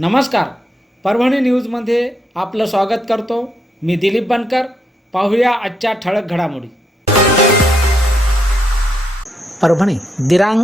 नमस्कार. परभणी न्यूजमध्ये आपलं स्वागत करतो. मी दिलीप बनकर. पाहूया आजच्या ठळक घडामोडी. परभणी दिरांग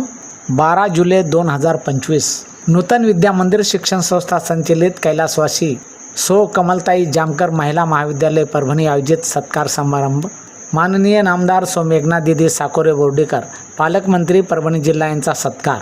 बारा जुलै दोन हजार पंचवीस. नूतन विद्या मंदिर शिक्षण संस्था संचलित कैलासवासी सो कमलताई जामकर महिला महाविद्यालय परभणी आयोजित सत्कार समारंभ. माननीय नामदार सो मेघना दिदी साकोरे बोर्डीकर पालकमंत्री परभणी जिल्हा यांचा सत्कार.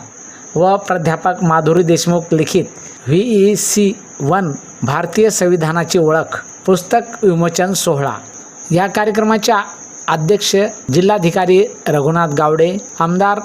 व प्राध्यापक माधुरी देशमुख लिखित व्ही ई सी वन भारतीय संविधानाची ओळख पुस्तक विमोचन सोहळा. या कार्यक्रमाच्या अध्यक्ष जिल्हाधिकारी रघुनाथ गावडे आमदार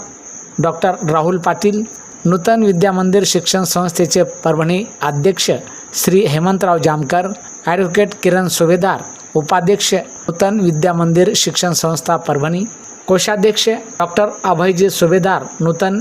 डॉक्टर राहुल पाटील नूतन विद्या मंदिर शिक्षण संस्थेचे परभणी अध्यक्ष श्री हेमंतराव जामकर ॲडव्होकेट किरण सुभेदार उपाध्यक्ष नूतन विद्या मंदिर शिक्षण संस्था परभणी कोषाध्यक्ष डॉक्टर अभयजी सुभेदार नूतन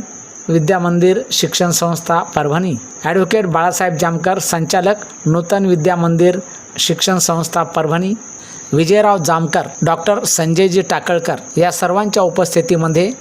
विद्या मंदिर शिक्षण संस्था परभणी. ॲडव्होकेट बाळासाहेब जामकर संचालक नूतन विद्या मंदिर शिक्षण संस्था परभणी. विजयराव जामकर डॉक्टर संजयजी टाकळकर या सर्वांच्या उपस्थितीमध्ये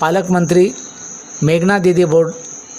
पालकमंत्री मेघना दिदी बोर्ड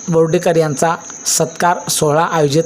बोर्डेकर यांचा सत्कार सोहळा आयोजित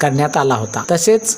करण्यात आला होता. तसेच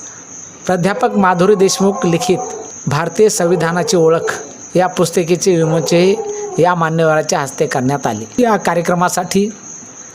प्राध्यापक माधुरी देशमुख लिखित भारतीय संविधानाची ओळख या पुस्तिकेचे विमोचनही या मान्यवराच्या हस्ते करण्यात आले. या कार्यक्रमासाठी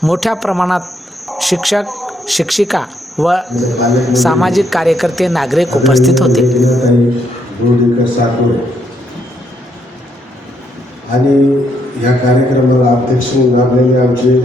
मोठ्या प्रमाणात शिक्षक शिक्षिका व सामाजिक कार्यकर्ते नागरिक उपस्थित होते. आणि या कार्यक्रमाला अध्यक्ष लाभलेले आमचे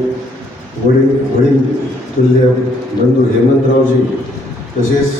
वडील वडील तुल्य बंधू हेमंतरावजी तसेच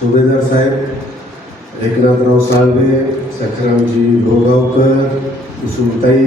सुभेदार साहेब एकनाथराव साळवे सखरामजी लोगावकर कुसुमताई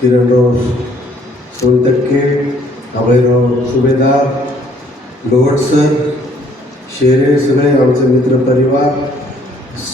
किरणराव सोनटक्के अभयराव सुभेदार लोवट सर शेरे सगळे आमचे मित्रपरिवार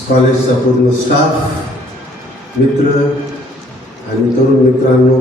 कॉलेजचा पूर्ण स्टाफ मित्र आणि तरुण मित्रांनो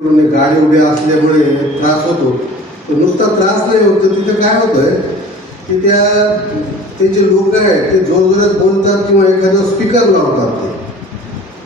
पूर्ण गाडी उभी असल्यामुळे त्रास होतो. तर नुसता त्रास नाही होत तिथं काय होतंय? की त्या ते जे लोक आहेत ते जोरजोरात बोलतात किंवा एखादा स्पीकर लावतात ते.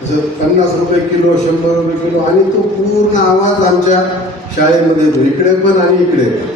असं पन्नास रुपये किलो शंभर रुपये किलो आणि तो पूर्ण आवाज आमच्या शाळेमध्ये येतो. इकडे पण आणि इकडे पण.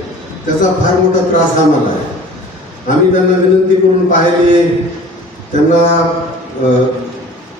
त्याचा फार मोठा त्रास आम्हाला आहे. आम्ही त्यांना विनंती करून पाहिली. त्यांना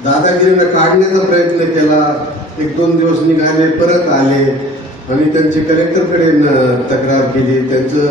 दादागिरीनं काढण्याचा प्रयत्न केला. एक दोन दिवस निघाले परत आले. आणि त्यांचे कलेक्टरकडे न- तक्रार केली. त्यांचं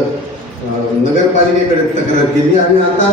नगरपालिकेकडे तक्रार केली आणि आता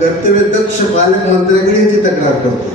कर्तव्य दक्ष पालकमंत्र्याकडे याची तक्रार करतो.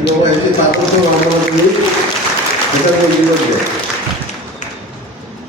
बाबा याची तात्पुरतं आम्हाला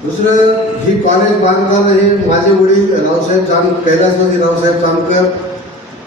दुसरं ही कॉलेज बांधताना हे माझे वडील रावसाहेब जाम कैलासवासी रावसाहेब जामकर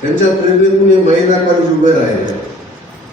त्यांच्या प्रेरणेतून हे महिला कॉलेज उभे राहिले.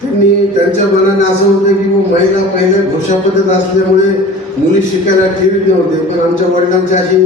त्यांनी त्यांच्या मनाने असं होतं की बुवा महिला पहिल्या घोषा पद्धत असल्यामुळे मुली शिकायला ठेवीत नव्हते. पण आमच्या वडिलांची अशी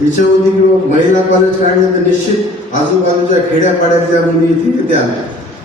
इच्छा होती की महिला कॉलेज काढलं तर निश्चित आजूबाजूच्या खेड्यापाड्यातल्या मुली इथे येत्या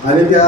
आणि त्या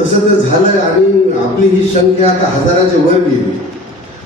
तसं तर झालं आणि आपली ही संख्या आता हजाराच्या वर गेली.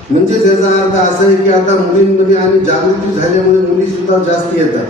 म्हणजे त्याचा अर्थ असा आहे की आता मुलींमध्ये आणि जागृती झाल्यामुळे मुलीसुद्धा जास्त येतात.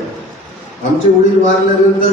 आमचे वडील वारल्यानंतर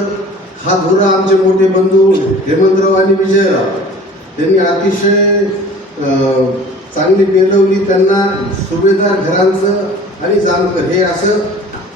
हा धोरा आमचे मोठे बंधू हेमंतराव आणि विजयराव त्यांनी अतिशय चांगली पेलवली त्यांना सुभेदार घरांचं आणि जाणकर. हे असं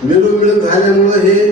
मिळून झाल्यामुळं हे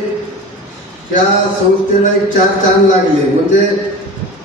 त्या संस्थेला एक चार चांद लागले. म्हणजे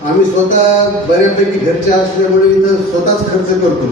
आम्ही स्वतः बऱ्यापैकी घरच्या असल्यामुळे इथं स्वतःच खर्च करतो.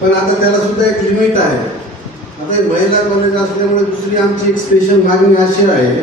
पण आता त्याला सुद्धा एक लिमिट आहे. आता हे महिला कॉलेज असल्यामुळे दुसरी आमची एक स्पेशल मागणी अशी आहे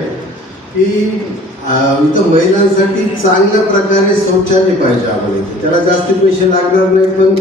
की इथं महिलांसाठी चांगल्या प्रकारे शौचालय पाहिजे आम्हाला. इथे त्याला जास्त पैसे लागणार नाही पण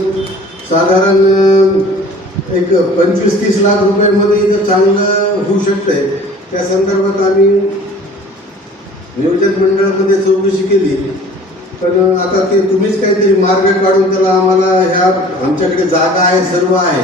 साधारण एक पंचवीस तीस लाख रुपयामध्ये इथं चांगलं होऊ शकतंय. त्या संदर्भात आम्ही नियोजन मंडळामध्ये चौकशी केली. पण आता ते तुम्हीच काहीतरी मार्ग काढून त्याला आम्हाला ह्या आमच्याकडे जागा आहे सर्व आहे.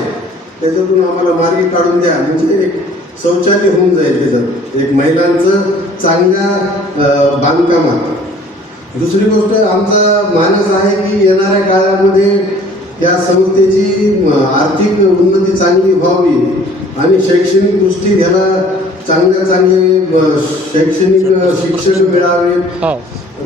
त्याच्यातून आम्हाला मार्ग काढून द्या. म्हणजे एक शौचालय होऊन जाईल त्याच्यात. एक महिलांचं चांगल्या बांधकामात. दुसरी गोष्ट आमचा मानस आहे की येणाऱ्या काळामध्ये या संस्थेची आर्थिक उन्नती चांगली व्हावी आणि शैक्षणिक दृष्टी ह्याला चांगल्या चांगले म, शैक्षणिक शिक्षण मिळावे हो.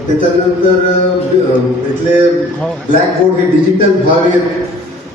त्याच्यानंतर इथले हो. ब्लॅकबोर्ड हे डिजिटल व्हावेत.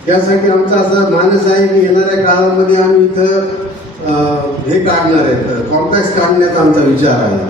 त्यासाठी आमचा असा मानस आहे की येणाऱ्या काळामध्ये आम्ही इथं हे काढणार आहेत. कॉम्प्लेक्स काढण्याचा आमचा विचार आहे.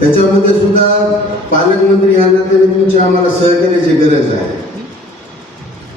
त्याच्यामध्ये सुद्धा पालकमंत्री या नात्याने तुमची आम्हाला सहकार्याची गरज आहे.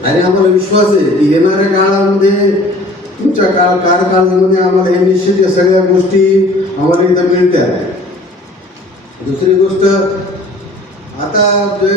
आणि आम्हाला विश्वास आहे की येणाऱ्या काळामध्ये तुमच्या काळ कार्यकाळामध्ये आम्हाला हे निश्चित या सगळ्या गोष्टी आम्हाला इथं मिळत्या. दुसरी गोष्ट आता जे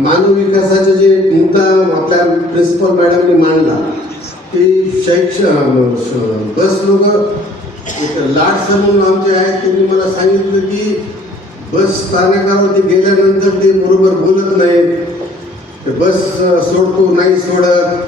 मानव विकासाचे जे मुद्दा आपल्या प्रिन्सिपल मॅडमने मांडला की शैक्ष बस लोक एक लाट सर म्हणून आमचे आहेत त्यांनी मला सांगितलं की बस स्थानकावरती गेल्यानंतर ते बरोबर बोलत नाहीत. ते बस सोडतो नाही सोडत.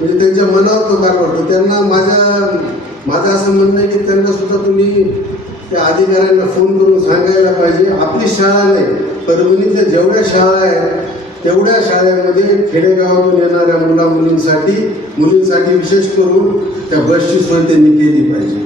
म्हणजे त्यांच्या मनावर तो कार पडतो. त्यांना माझ्या माझं असं म्हणणं आहे की त्यांना सुद्धा तुम्ही त्या अधिकाऱ्यांना फोन करून सांगायला पाहिजे. आपली शाळा नाही परभणीतल्या जेवढ्या शाळा आहेत तेवढ्या शाळेमध्ये खेडेगावातून येणाऱ्या मुला मुलींसाठी मुलींसाठी विशेष करून त्या बसची सोय त्यांनी केली पाहिजे.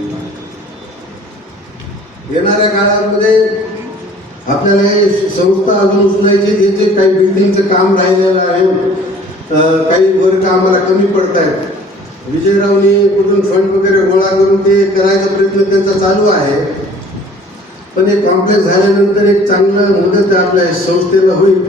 येणाऱ्या काळामध्ये आपल्याला हे संस्था अजून उचलायची जे जे काही बिल्डिंगचं काम राहिलेलं आहे काही वर्क आम्हाला कमी पडत आहेत विजयरावनी कुठून फंड वगैरे गोळा करून ते करायचा प्रयत्न त्यांचा चालू आहे. पण हे कॉम्प्लेक्स झाल्यानंतर एक चांगलं मदत आपल्या संस्थेला होईल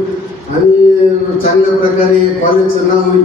आणि चांगल्या प्रकारे कॉलेजचं नाव होईल.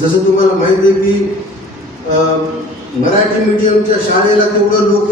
जसं तुम्हाला माहिती आहे की मराठी मीडियमच्या शाळेला तेवढं लोक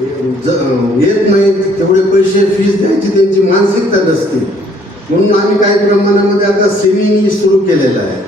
येत नाहीत तेवढे पैसे फीज द्यायची त्यांची मानसिकता नसते. म्हणून आम्ही काही प्रमाणामध्ये आता सेमी सुरू केलेलं आहे.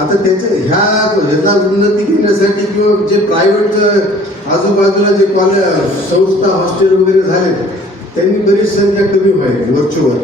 आता त्याच्या ह्या ह्याचा उन्नती घेण्यासाठी किंवा जे प्रायव्हेट आजूबाजूला जे कॉलेज संस्था हॉस्टेल वगैरे झाले त्यांनी बरीच संख्या कमी व्हायची व्हर्च्युअल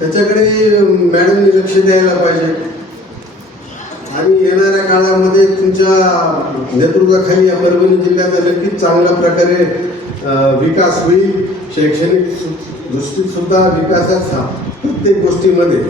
त्याच्याकडे मॅडमनी लक्ष द्यायला पाहिजे. आणि येणाऱ्या काळामध्ये तुमच्या नेतृत्वाखाली या परभणी जिल्ह्याचा नक्कीच चांगल्या प्रकारे विकास होईल. शैक्षणिक दृष्टीतसुद्धा विकासात प्रत्येक गोष्टीमध्ये.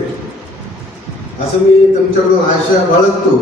असं मी तुमच्याकडून आशा बाळगतो.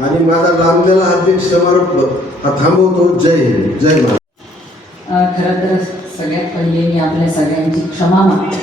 आणि माझा लांबलेला अध्यक्ष समारोप हा थांबवतो. जय हिंद. जय महाराज खरं तर सगळ्यात पहिले मी आपल्या सगळ्यांची क्षमा मागतो.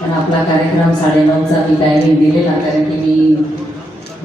कारण आपला कार्यक्रम साडेनऊचा मी टायमिंग दिलेला कारण की मी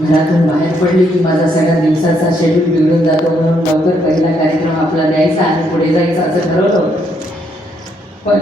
घरातून बाहेर पडले की माझा सगळ्या दिवसाचा शेड्यूल बिघडून जातो म्हणून लवकर पहिला कार्यक्रम आपला द्यायचा आणि पुढे जायचा असं ठरवलं पण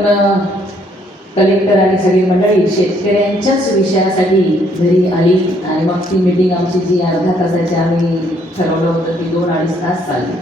कलेक्टर आणि सगळी मंडळी शेतकऱ्यांच्याच विषयासाठी घरी आली आणि मग ती मिटिंग आमची जी अर्धा तासाची आम्ही ठरवलं होतं ती दोन अडीच तास चालली.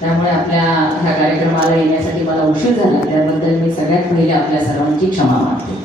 त्यामुळे आपल्या ह्या कार्यक्रमाला येण्यासाठी मला उशीर झाला. त्याबद्दल मी सगळ्यात पहिले आपल्या सर्वांची क्षमा मागते.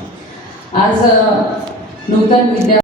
आज नूतन विद्या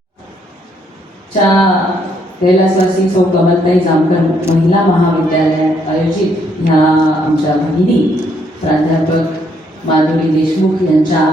च्या कैलासवासी सौ कमलताई जामकर महिला महाविद्यालयात आयोजित ह्या आमच्या भगिनी प्राध्यापक माधुरी देशमुख यांच्या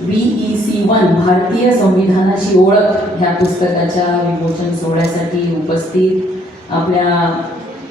व्ही सी वन भारतीय संविधानाची ओळख ह्या पुस्तकाच्या विमोचन सोहळ्यासाठी उपस्थित आपल्या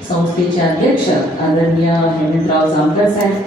संस्थेचे अध्यक्ष आदरणीय हेमंतराव जामकर साहेब.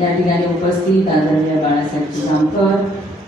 या ठिकाणी उपस्थित आदरणीय बाळासाहेब जामकर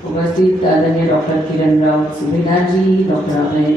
उपस्थित आदरणीय डॉक्टर किरणराव सुभेदारजी डॉक्टर अभय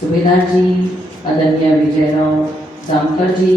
सुभेदारजी आदरणीय विजयराव जामकरजी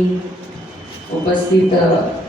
उपस्थित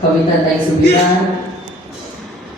कविताताई सुभेदार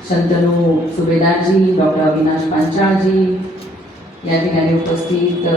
शंतनू सुभेदारजी डॉक्टर अविनाश पांचाळजी या ठिकाणी उपस्थित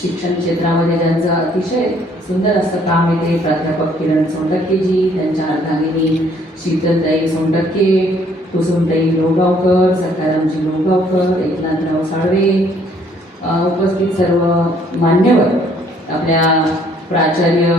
शिक्षण क्षेत्रामध्ये ज्यांचं अतिशय सुंदर असं काम आहे ते प्राध्यापक किरण सोनटक्केजी त्यांच्या अर्धांगिनी शीतलताई सोनटक्के कुसुमताई लोगावकर सखारामजी लोगावकर एकनाथराव साळवे उपस्थित सर्व मान्यवर आपल्या प्राचार्य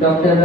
डॉक्टर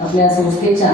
आपल्या संस्थेच्या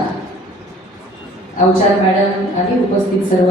अवचार मॅडम आणि उपस्थित सर्व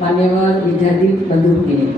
मान्यवर विद्यार्थी बंधू भगिनी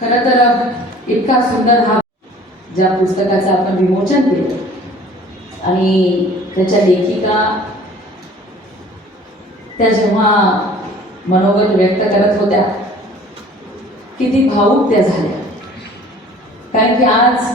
खरं तर इतका सुंदर हा ज्या पुस्तकाचं आपण विमोचन केलं आणि त्याच्या लेखिका त्या जेव्हा मनोगत व्यक्त करत होत्या किती भावूक त्या झाल्या. कारण की आज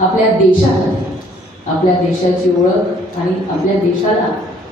आपल्या देशामध्ये आपल्या देशाची ओळख आणि आपल्या देशाला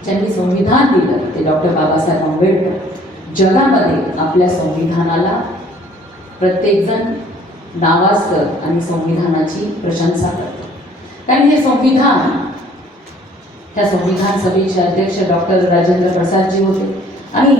ज्यांनी संविधान दिलं ते डॉक्टर बाबासाहेब आंबेडकर जगामध्ये आपल्या संविधानाला प्रत्येकजण नावाजतं आणि संविधानाची प्रशंसा करतो. कारण हे संविधान त्या संविधान सभेचे अध्यक्ष डॉक्टर राजेंद्र प्रसादजी होते. आणि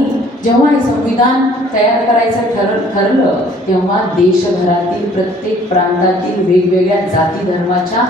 जेव्हा हे संविधान तयार करायचं ठर ठरलं तेव्हा देशभरातील प्रत्येक प्रांतातील वेगवेगळ्या जाती धर्माच्या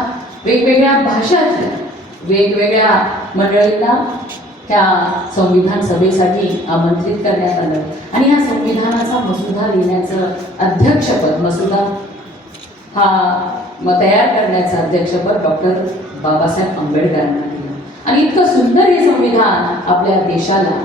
वेगवेगळ्या भाषातल्या वेगवेगळ्या मंडळींना त्या संविधान सभेसाठी आमंत्रित करण्यात आलं. आणि या संविधानाचा मसुदा लिहिण्याचं अध्यक्षपद मसुदा हा म तयार करण्याचं अध्यक्षपद डॉक्टर बाबासाहेब आंबेडकरांना. आणि इतकं सुंदर हे संविधान आपल्या देशाला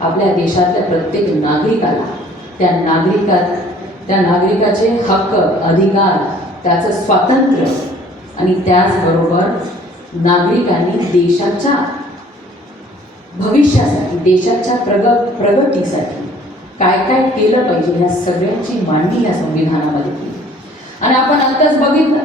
आपल्या देशातल्या प्रत्येक नागरिकाला त्या नागरिकात त्या नागरिकाचे हक्क अधिकार त्याचं स्वातंत्र्य आणि त्याचबरोबर नागरिकांनी देशाच्या भविष्यासाठी देशाच्या प्रग प्रगतीसाठी काय काय केलं पाहिजे ह्या सगळ्यांची मांडणी या संविधानामध्ये केली. आणि आपण आताच बघितलं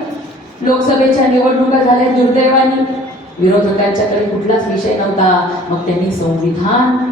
लोकसभेच्या निवडणुका झाल्या दुर्दैवाने विरोधकांच्याकडे कुठलाच विषय नव्हता. मग त्यांनी संविधान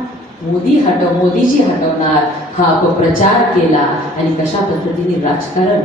मोदी हटव मोदीजी हटवणार. हा अपप्रचार केला. आणि कशा पद्धतीने राजकारण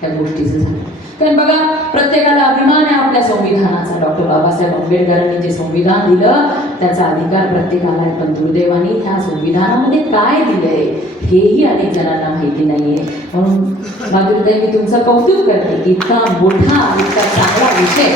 ह्या गोष्टीचं झालं. कारण बघा प्रत्येकाला अभिमान आहे आपल्या संविधानाचा. डॉक्टर बाबासाहेब आंबेडकरांनी जे संविधान दिलं त्याचा अधिकार प्रत्येकाला आहे. पण दुर्दैवाने ह्या संविधानामध्ये काय दिलंय हेही अनेक जणांना माहिती नाहीये. म्हणून माधुरीताई मी तुमचं कौतुक करते. की इतका मोठा इतका चांगला विषय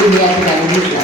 तुम्ही या ठिकाणी घेतला.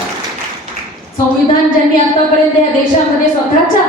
संविधान ज्यांनी आतापर्यंत या देशामध्ये स्वतःच्या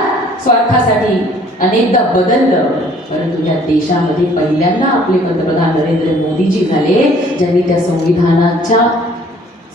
स्वार्थासाठी अनेकदा बदललं परंतु या देशामध्ये पहिल्यांदा आपले पंतप्रधान नरेंद्र मोदीजी झाले ज्यांनी त्या संविधानाच्या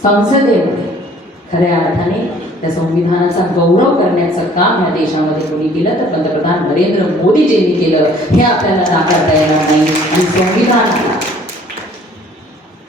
संसदेमध्ये खऱ्या अर्थाने त्या संविधानाचा गौरव करण्याचं काम या देशामध्ये कोणी केलं तर पंतप्रधान नरेंद्र मोदीजींनी केलं. हे आपल्याला नाकारता येणार नाही. आणि संविधानाला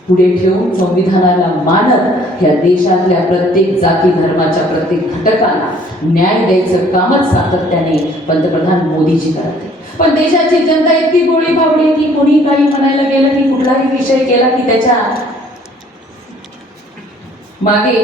पुढे ठेवून संविधानाला मानत ह्या देशातल्या प्रत्येक जाती धर्माच्या प्रत्येक घटकाला न्याय द्यायचं कामच सातत्याने पंतप्रधान मोदीजी करते पण देशाची जनता इतकी गोळी भावडी की कोणी काही म्हणायला गेलं की कुठलाही विषय केला की त्याच्यामागे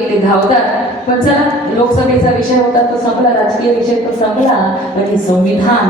ते धावतात. पण चला लोकसभेचा विषय होता तो संपला राजकीय विषय तो संपला पण हे संविधान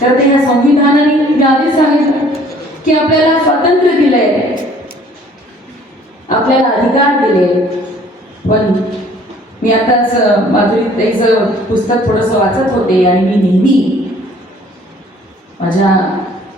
तर या संविधानाने मी आधीच सांगितलं की आपल्याला स्वातंत्र्य दिलंय. आपल्याला अधिकार दिले. पण मी आताच माधुरी ताईचं पुस्तक थोडंसं वाचत होते आणि मी नेहमी माझ्या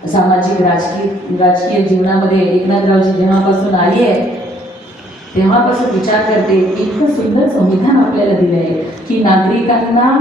सामाजिक राजकीय राजकीय जीवनामध्ये एकनाथरावजी जेव्हापासून आली आहे तेव्हापासून विचार करते इतकं सुंदर संविधान आपल्याला दिलं आहे की नागरिकांना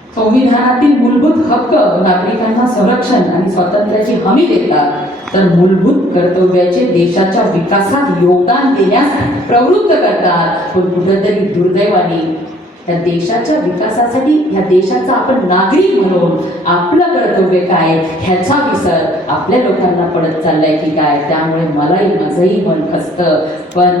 संविधानातील मूलभूत हक्क नागरिकांना संरक्षण आणि स्वातंत्र्याची हमी देतात. तर मूलभूत कर्तव्याचे देशाच्या विकासात योगदान देण्यास प्रवृत्त करतात. पण कुठेतरी दुर्दैवाने त्या देशाच्या विकासासाठी ह्या देशाचा आपण नागरिक म्हणून आपलं कर्तव्य काय? ह्याचा विसर आपल्या लोकांना पडत चाललाय की काय? त्यामुळे मलाही माझंही मन खसतं. पण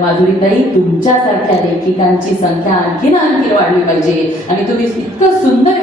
माधुरीताई तुमच्यासारख्या लेखिकांची संख्या आणखीन आणखी वाढली पाहिजे. आणि तुम्ही इतकं सुंदर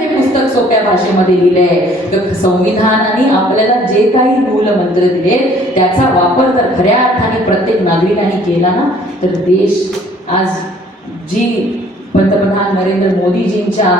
सोप्या भाषेमध्ये लिहिलंय. संविधानाने आपल्याला जे काही मूलमंत्र दिले त्याचा वापर जर खऱ्या अर्थाने प्रत्येक नागरिकाने केला ना? तर देश आज जी पंतप्रधान नरेंद्र मोदीजींच्या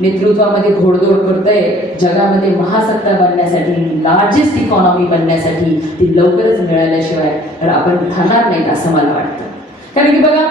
नेतृत्वामध्ये घोडदौड करतोय जगामध्ये महासत्ता बनण्यासाठी लार्जेस्ट इकॉनॉमी बनण्यासाठी ती लवकरच मिळाल्याशिवाय तर आपण राहणार नाही असं मला वाटतं. कारण की बघा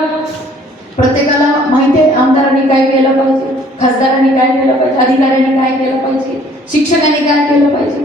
प्रत्येकाला माहिती आहे आमदारांनी काय केलं पाहिजे खासदारांनी काय केलं पाहिजे अधिकाऱ्यांनी काय केलं पाहिजे शिक्षकांनी काय केलं पाहिजे.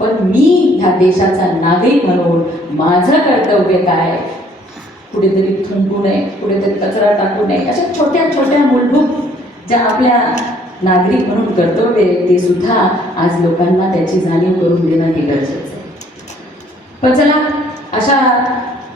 पण मी ह्या देशाचा नागरिक म्हणून माझं कर्तव्य काय? कुठेतरी थुंकू नये कुठेतरी कचरा टाकू नये अशा छोट्या छोट्या मूलभूत ज्या आपल्या नागरिक म्हणून कर्तव्य आहे ते सुद्धा आज लोकांना त्याची जाणीव करून देणं हे गरजेचं आहे. पण चला अशा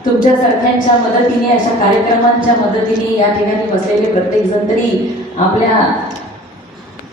तुमच्यासारख्यांच्या मदतीने अशा कार्यक्रमांच्या मदतीने या ठिकाणी बसलेले प्रत्येकजण तरी आपल्या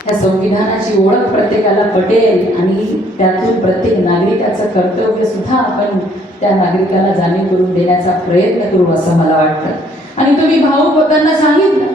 त्या संविधानाची ओळख प्रत्येकाला पटेल आणि त्यातून प्रत्येक नागरिकाचं कर्तव्य सुद्धा आपण त्या नागरिकाला जाणीव करून देण्याचा प्रयत्न करू असं मला वाटतं. आणि तुम्ही भाऊक होताना सांगितलं.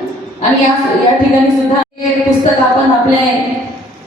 आणि या या ठिकाणी सुद्धा एक पुस्तक आपण आपले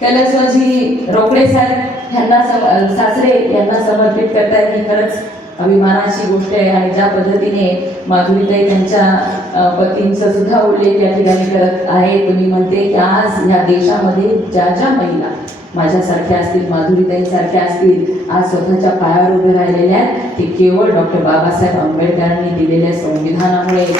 कैलासवाजी रोकडे साहेब यांना सम सासरे यांना समर्पित करतायत ही खरंच अभिमानाची गोष्ट आहे आणि ज्या पद्धतीने माधुरीताई त्यांच्या पतींचा सुद्धा उल्लेख या ठिकाणी करत आहे तुम्ही म्हणते की आज ह्या देशामध्ये ज्या ज्या महिला माझ्यासारख्या असतील माधुरीताईंसारख्या असतील आज स्वतःच्या पायावर उभे राहिलेल्या आहेत ते केवळ डॉक्टर बाबासाहेब आंबेडकरांनी दिलेल्या संविधानामुळे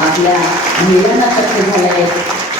आपल्या महिलांना शक्य झालं आहे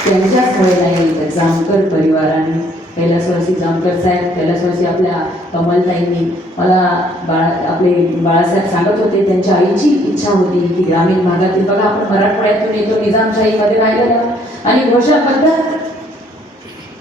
त्यांच्याचमुळे नाही तर जामकर परिवाराने कैलासवासी जामकर साहेब कैलासवासी आपल्या कमलताईंनी. मला बाळा आपले बाळासाहेब सांगत होते त्यांच्या आईची इच्छा होती की ग्रामीण भागातील बघा आपण मराठवाड्यातून येतो निजामशाहीमध्ये राहिलं आणि घोषाबद्ध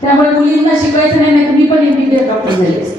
त्यामुळे मुलींना शिकवायचं नाही नाही तुम्ही मी पण M B B S doctor झाले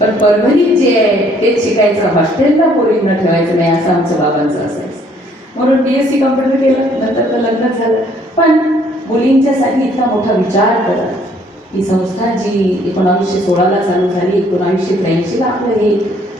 पण परभणीत जे आहे तेच शिकायचं हॉस्टेलला पोरींना ठेवायचं नाही असं आमचं बाबांचं असायचं. म्हणून बी एस सी कम्प्युटर केलं नंतर तर लग्नच झालं. पण मुलींच्यासाठी इतका मोठा विचार करा. ही संस्था जी एकोणावीसशे सोळाला चालू झाली एकोणावीसशे त्र्याऐंशीला आपलं हे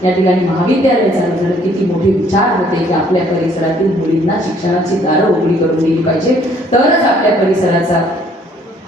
या ठिकाणी महाविद्यालय चालू झालं. किती मोठे विचार होते की आपल्या परिसरातील मुलींना शिक्षणाची दारं उघडी करून दिली पाहिजे. तरच आपल्या परिसराचा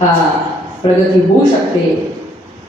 हा प्रगती होऊ शकते.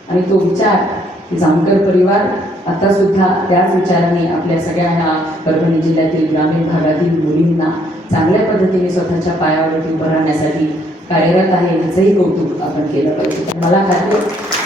आणि तो विचार जामकर परिवार आता सुद्धा त्याच विचाराने आपल्या सगळ्या ह्या परभणी जिल्ह्यातील ग्रामीण भागातील मुलींना चांगल्या पद्धतीने स्वतःच्या पायावरती उभं राहण्यासाठी कार्यरत आहे याचंही कौतुक आपण केलं पाहिजे. मला खात्री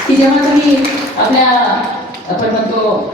की जेव्हा तुम्ही आपल्या आपण म्हणतो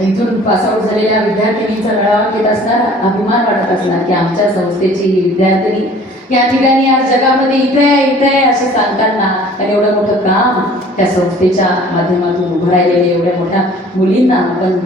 इथून पासआउट झालेल्या विद्यार्थिनींचा मेळावा घेत असणार अभिमान वाटत असणार की आमच्या संस्थेची ही विद्यार्थिनी या ठिकाणी आज जगामध्ये इथे आहे इथे आहे असं सांगताना आणि एवढं मोठं काम त्या संस्थेच्या माध्यमातून उभं राहिलेले एवढ्या मोठ्या मुलींना आपण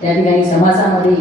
त्या ठिकाणी समाजामध्ये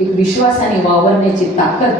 एक विश्वासाने वावरण्याची ताकद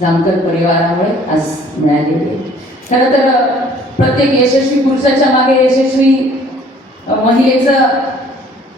जामकर परिवारामुळे आज मिळालेली आहे खरं तर प्रत्येक यशस्वी पुरुषाच्या मागे यशस्वी महिलेचं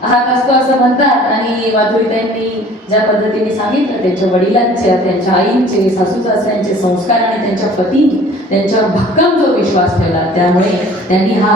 हात असतो असं म्हणतात. आणि माधुरीताईंनी ज्या पद्धतीने सांगितलं त्यांच्या वडिलांचे त्यांच्या आईंचे सासू सासऱ्यांचे संस्कार आणि त्यांच्या पतीने त्यांच्या भक्कम जो विश्वास ठेवला त्यामुळे त्यांनी हा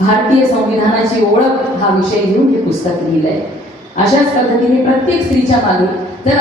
भारतीय संविधानाची ओळख हा विषय घेऊन हे पुस्तक लिहिलं आहे अशाच पद्धतीने प्रत्येक स्त्रीच्या मागे जर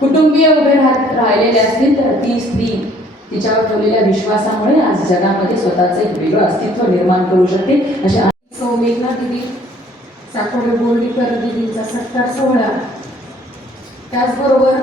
कुटुंबीय उभे राहत राहिलेले असतील तर ती स्त्री तिच्यावर ठेवलेल्या विश्वासामुळे आज जगामध्ये स्वतःचं एक वेगळं अस्तित्व निर्माण करू शकते. अशा सौ मेघना दिदी साकोडे बोर्डीकर दिदींचा सत्कार सोहळा. त्याचबरोबर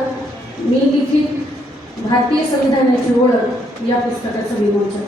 मी लिखित भारतीय संविधानाची ओळख या पुस्तकाचं विमोचन.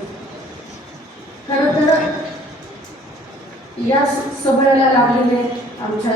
खरं तर या सोहळ्याला लाभलेले आमच्या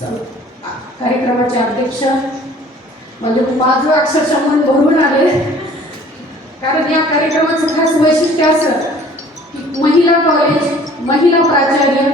कार्यक्रमाचे अध्यक्ष म्हणजे माझं अक्षरशः मन भरून आले. कारण या कार्यक्रमाचं खास वैशिष्ट्य असं की महिला कॉलेज महिला प्राचार्य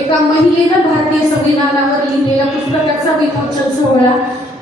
एका महिलेनं भारतीय संविधानावर लिहिलेल्या पुस्तकाचा विमोचन सोहळा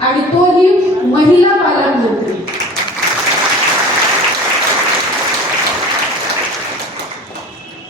आणि तोही महिला पालकमंत्री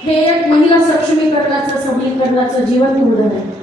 हे एक महिला सक्षमीकरणाचं सबलीकरणाचं जीवन उदाहरण आहे.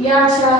या अशा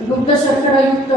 दुग्ध शर्करायुक्त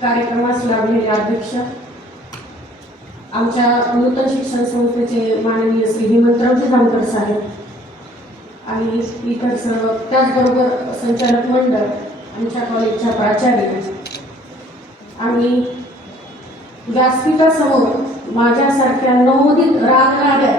कार्यक्रमास लाभलेले अध्यक्ष आमच्या नूतन शिक्षण संस्थेचे माननीय श्री हेमंतरावजी धामकर साहेब आणि इतर सर्व त्याचबरोबर संचालक मंडळ आमच्या कॉलेजच्या प्राचार्य आणि व्यासपीठासमोर माझ्यासारख्या नवोदित रागणाऱ्या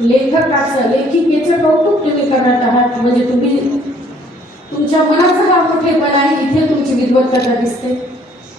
लेखकाचं लेखिकेचं कौतुक तुम्ही करत आहात. म्हणजे तुम्ही तुमच्या मनाचा हा मोठेपणा आहे इथे तुमची विद्वत्ता दिसते.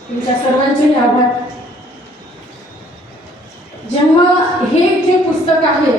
तुमच्या सर्वांचेही आभार. जेव्हा हे जे पुस्तक आहे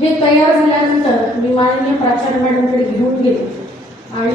हे तयार झाल्यानंतर मी माननीय प्राचार्य मॅडमकडे घेऊन गेले. आणि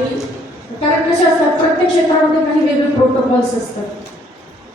कारण कसे असतात प्रत्येक क्षेत्रामध्ये काही वेगळे प्रोटोकॉल्स असतात.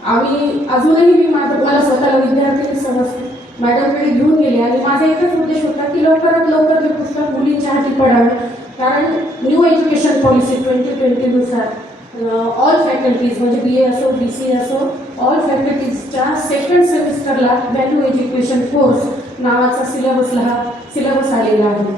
आम्ही अजूनही मी माझं मला स्वतःला विद्यार्थी समजते. मॅडमकडे घेऊन गेले आणि माझा एकच उद्देश होता की लवकरात लवकर हे पुस्तक मुलींच्या हाती पडावे. कारण न्यू एज्युकेशन पॉलिसी ट्वेंटी ट्वेंटीनुसार ऑल फॅकल्टीज म्हणजे बी ए असो बी सी असो ऑल फॅकल्टीजच्या सेकंड सेमिस्टरला व्हॅल्यू एज्युकेशन कोर्स नावाचा सिलेबसला हा सिलेबस आलेला आहे.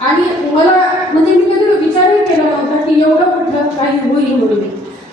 आणि मला म्हणजे मी कधी विचारही केला नव्हता की एवढं कुठलं काही होईल म्हणून.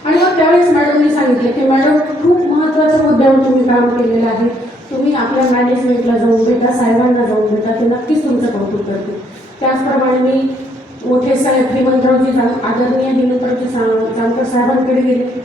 आणि मग त्यावेळेस मॅडमनी सांगितलं की मॅडम खूप महत्त्वाच्या मुद्द्यावर तुम्ही काम केलेलं आहे. तुम्ही आपल्या मॅनेजमेंटला जाऊन भेटा साहेबांना जाऊन भेटा ते नक्कीच तुमचं कौतुक करतील. त्याचप्रमाणे मी मोठे साहेब हेमंतरावजी जाम आदरणीय हेमंतरावजी सा जामकर साहेबांकडे गेले.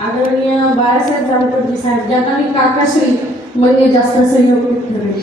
आदरणीय बाळासाहेब जामकरजी साहेब ज्यांना मी काकाश्री म्हणजे जास्त सहयोग ठरले.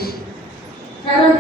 कारण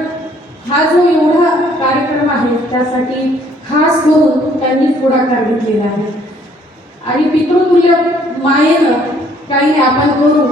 हा जो एवढा कार्यक्रम आहे त्यासाठी खास करून त्यांनी पुढाकार घेतलेला आहे. आणि पितृतुल्य मायेनं काही आपण करू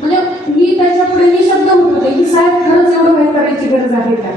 म्हणजे मी त्याच्यापुढे निशब्द होत होते की साहेब खरंच एवढं काही करायची गरज आहे का?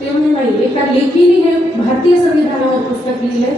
ते म्हणजे नाही एका लेखीने हे भारतीय संविधानावर पुस्तक लिहिले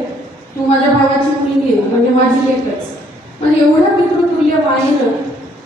तू माझ्या भावाची मुलगी आहे म्हणजे माझी लेखच म्हणजे एवढ्या पितृतुल्य पाहिलं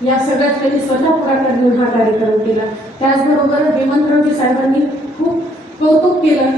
या सगळ्यात त्यांनी स्वतः पुढाकार घेऊन हा कार्यक्रम केला. त्याचबरोबर हेमंतरावजी साहेबांनी खूप कौतुक केलं.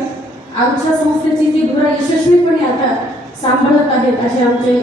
आमच्या संस्थेची जी धुरा यशस्वीपणे आता सांभाळत आहेत असे आमचे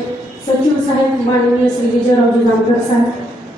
सचिव साहेब माननीय श्री विजयरावजी जामकर साहेब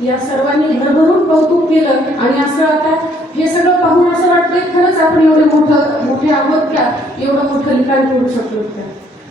या सर्वांनी भरभरून कौतुक केलं आणि असं आता हे सगळं पाहून असं वाटतंय खरंच आपण एवढं मोठं मोठे आहोत का? एवढं मोठं लिखाण करू शकलो का?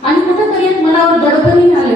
आणि कुठेतरी एक मनावर दडपणही आले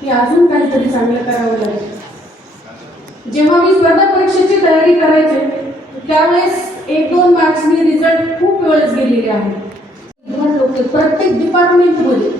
की अजून काहीतरी चांगलं करावं लागेल. जेव्हा मी स्पर्धा परीक्षेची तयारी करायचे त्यावेळेस एक दोन मार्क्स मी रिझल्ट खूप वेळेस गेलेले आहे प्रत्येक डिपार्टमेंटमध्ये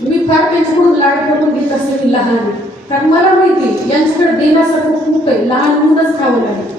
मी फार त्यांच्याकडून लाड करून घेत असलेली लहान आहे. कारण मला माहिती आहे, यांच्याकडे देण्यासारखं खूप आहे लहान मुलंच खावं लागेल.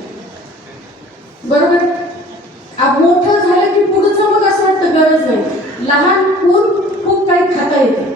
बरोबर? मोठं झालं की पुढचं मग असं वाटतं गरज नाही. लहान खूप खूप काही खाता येते.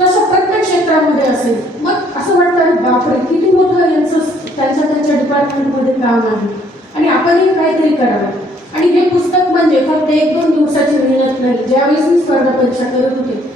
तसं प्रत्येक क्षेत्रामध्ये असेल. मग असं वाटतं अरे बापरे किती मोठं यांचं त्यांच्या त्यांच्या डिपार्टमेंटमध्ये काम आहे. आणि आपणही काहीतरी करावं. आणि हे पुस्तक म्हणजे फक्त एक दोन दिवसाची मेहनत नाही. ज्यावेळेस मी स्पर्धा परीक्षा करत होते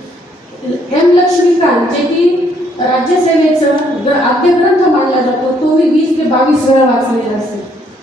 एम लक्ष्मीकांत जे की राज्यसेवेचं आद्यग्रंथ मानला जातो तो मी वीस ते बावीस वेळा वाचलेला असेल.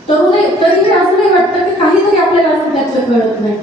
तरुण असं नाही वाटतं की काहीतरी आपल्याला असं त्यातलं कळत नाही.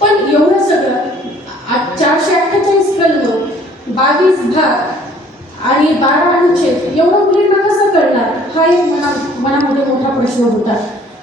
पण एवढं सगळं चारशे अठ्ठेचाळीस कलम बावीस भाग आणि बारा अनुच्छेद एवढं मुलींना कसं कळणार? हा एक मना मनामध्ये मोठा प्रश्न होता.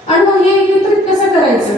आणि मग हे एकत्रित कसं करायचं?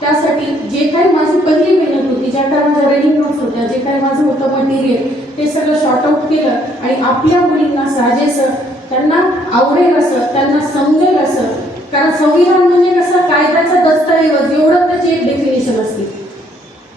त्यासाठी जे काही माझी पहिली मेहनत होती ज्या काही माझ्या रेडिंग नोट्स होत्या जे काही माझं होतं मटेरियल ते सगळं शॉर्ट आउट केलं आणि आपल्या मुलींना साजेसं त्यांना आवडेल असं त्यांना समजेल असं. कारण संविधान म्हणजे कसं कायद्याचा दस्तऐवज एवढं त्याची एक डेफिनेशन असते.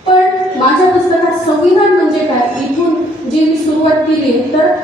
पण माझ्या पुस्तकात संविधान म्हणजे काय? इथून जी मी सुरुवात केली तर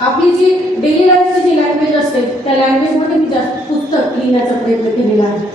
आपली जी डेली लाईफची जी लँग्वेज असते त्या लँग्वेजमध्ये मी जास्त पुस्तक लिहिण्याचा प्रयत्न केलेला आहे.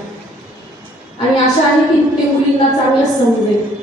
आणि आशा आहे की ते मुलींना चांगलं समजेल.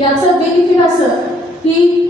याचं बेनिफिट असं की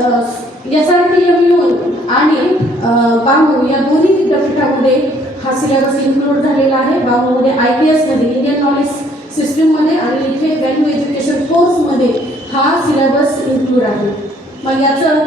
एस आर टी एम मिळून आणि बांबू या दोन्ही विद्यापीठामध्ये हा सिलेबस इन्क्लूड झालेला आहे. बांबूमध्ये आय पी एसमध्ये इंडियन नॉलेज सिस्टीममध्ये आणि इथे व्हॅल्यू एज्युकेशन कोर्समध्ये हा सिलेबस इन्क्लूड आहे. मग याचं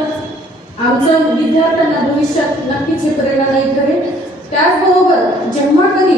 आमचं विद्यार्थ्यांना भविष्यात नक्कीच हे प्रेरणादायी ठरेल. त्याचबरोबर जेव्हा कधी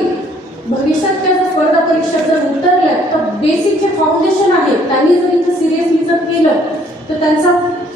भविष्यात त्याचा स्पर्धा परीक्षा जर उतरल्या तर बेसिक जे फाउंडेशन आहे त्यांनी जर इथं सिरियसली जर केलं तर त्यांचा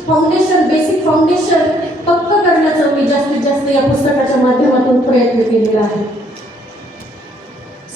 फाउंडेशन बेसिक फाउंडेशन पक्क करण्याचा मी जास्तीत जास्त या पुस्तकाच्या माध्यमातून प्रयत्न केलेला आहे.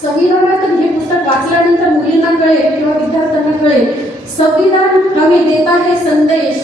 संविधानात हे पुस्तक वाचल्यानंतर मुलींना कळेल किंवा विद्यार्थ्यांना कळेल संविधान हमें देता है संदेश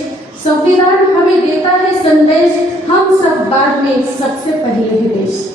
संविधान हमें देता है संदेश हम सब बाद में सबसे पहले है देश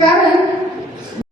कारण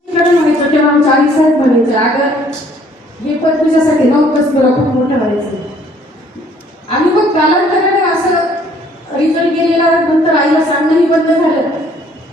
कारण व्हायचं तेव्हा आमच्या आई साहेब म्हणायचे अगं हे पण तुझ्यासाठी नव्हतंच तुला खूप मोठं व्हायचं आणि मग कालांतराने असं रिझल्ट गेलेला नंतर आईला सांगणंही बंद झालं.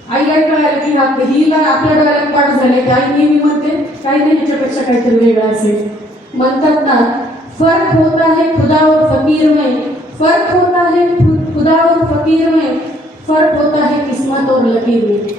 आईला कळायला की हा हिला आपल्या डोळ्याला पाठ झाले की आई नेहमी म्हणते काही नाही ह्याच्यापेक्षा काहीतरी वेगळं असेल. म्हणतात ना फर्क होता है खुदा और फकीर में. फर्क होता है खुदावर खुदा और फकीर में. फर्क होता है किस्मत और लकीर में.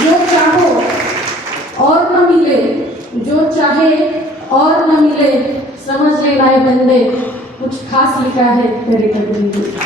जो चाहो और न मिले जो चाहे और न मिले समझ ले राय बंदे कुछ खास लिखा है तेरे कबीर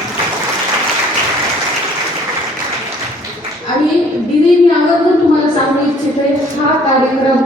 आणि दिदी मी आवर्जून तुम्हाला सांगू इच्छिते हा कार्यक्रम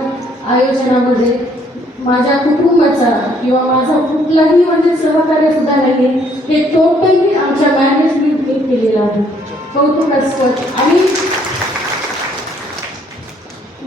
आयोजनामध्ये माझ्या कुटुंबाचा किंवा माझा कुठलाही म्हणजे सहकार्य सुद्धा नाही हे टोटली आमच्या मॅनेजमेंटने केलेलं आहे. कौतुकास्पद. आणि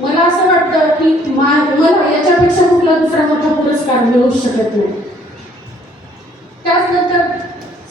मला असं वाटतं की मा मला याच्यापेक्षा कुठला दुसरा मोठा पुरस्कार मिळू शकत नाही. त्याचनंतर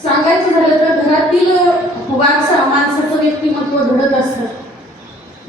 सांगायचं झालं तर घरातील वारसा माणसाचं व्यक्तिमत्व घडत असतं.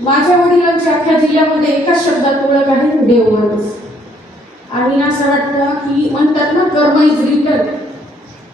माझ्या वडिलांची अख्ख्या जिल्ह्यामध्ये एकाच शब्दात ओळख आहे देव आणि असं वाटतं की म्हणतात ना कर्म इज रिटर्न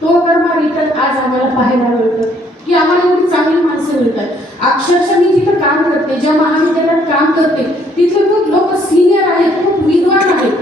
तो कर्म रिटर्न आज आम्हाला पाहायला मिळतं. की आम्हाला एवढी चांगली माणसं मिळतात. अक्षरशः मी तिथं काम करते ज्या महाविद्यालयात काम करते तिथे खूप लोक सिनियर आहेत खूप विद्वान आहेत.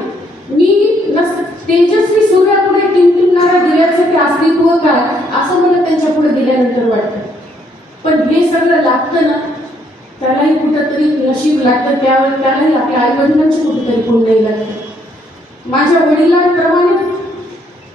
मी तेजस्वी सूर्यापुढे टिमटिमणाऱ्या दिव्याचं अस्तित्व काय असं मला त्यांच्या पुढे दिल्यानंतर वाटतं. पण हे सगळं लागतं ना त्यालाही कुठंतरी नशीब लागतं त्यावर त्यालाही आपल्या आईवडिलांची कुठेतरी पुण्याही लागतं. माझ्या वडिलांप्रमाणे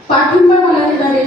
पाठिंबा मला देणारे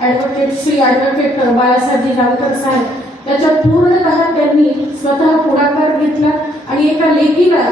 ॲडव्होकेट श्री ॲडव्होकेट बाळासाहेबजी जामकर साहेब त्याच्या पूर्णतः त्यांनी स्वतः पुढाकार घेतला आणि एका लेखीला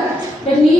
त्यांनी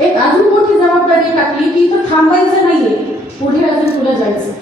एक अजून मोठी जबाबदारी टाकली की इथं थांबायचं नाहीये. पुढे अजून तुला जायचं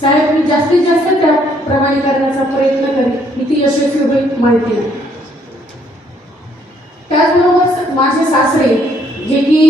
साहेब मी जास्तीत जास्त त्या प्रमाणे करण्याचा प्रयत्न करेन. ती यशस्वी होईल माहिती नाही त्याचबरोबर माझे सासरे जे की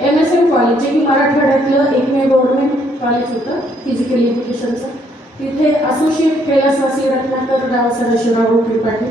एम एस एम कॉलेज जे की मराठवाड्यातलं एकमेव गव्हर्नमेंट कॉलेज होतं फिजिकल एज्युकेशनचं तिथे असोसिएट कैलासवासी रत्नाकर राव सदाशिवराव त्रिपाठी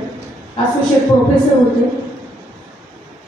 असोसिएट प्रोफेसर होते.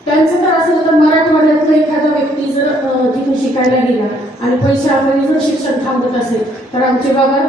त्यांचं तर असं होतं मराठवाड्यातलं एखादा व्यक्ती जर तिथे शिकायला गेला आणि पैशामध्ये जर शिक्षण थांबत असेल तर आमचे बाबा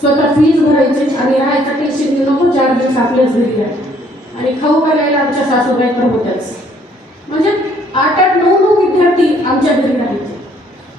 स्वतः फीज भरायचे आणि राहायचं टेन्शन घेऊ नको चार दिवस आपल्याच घरी आहे आणि खाऊ घालायला आमच्या सासूबाई तर होत्याच. म्हणजे आठ आठ नऊ नऊ विद्यार्थी आमच्या घरी राहायचे.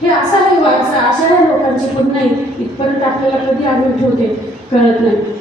हे असा आहे व्हायचं. अशा नाही लोकांची पण नाही. इथपर्यंत आपल्याला कधी आणून ठेवते कळत नाही.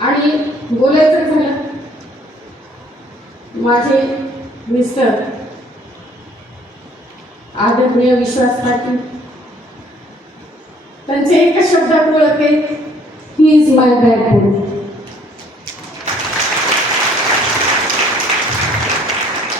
आणि बोलायचं झालं? माझे मिस्टर आदरणीय विश्वास पाटील. त्यांचे एकच शब्दात ओळखते ही इज माय बॅकबोन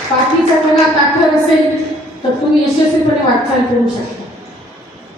पाठीच्या मनात आठवण असेल तर तुम्ही यशस्वीपणे वाटचाल करू शकता.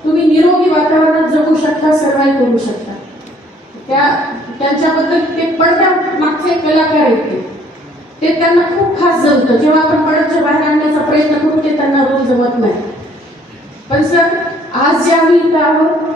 तुम्ही निरोगी वातावरणात जगू शकता सर्वाईव्ह करू शकता. त्या त्यांच्याबद्दल ते पडद्या मागचे कलाकार आहेत ते. ते त्यांना खूप खास जमतं. जेव्हा आपण पडतच्या बाहेर आणण्याचा प्रयत्न करू ते त्यांना रोज जमत नाही. पण सर आज जे आम्ही इथं आहोत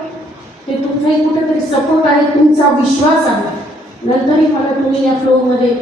ते तुमचाही कुठेतरी सपोर्ट आहे तुमचा विश्वास आहे. नंतरही मला तुम्ही या फ्लोमध्ये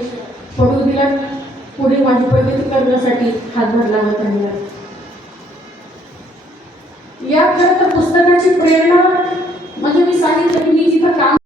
पडू दिला पुढे माझी प्रगती करण्यासाठी हातभार लावत राहिला या खरं तर पुस्तकाची प्रेरणा म्हणजे मी सांगितलं की मी जिथं काम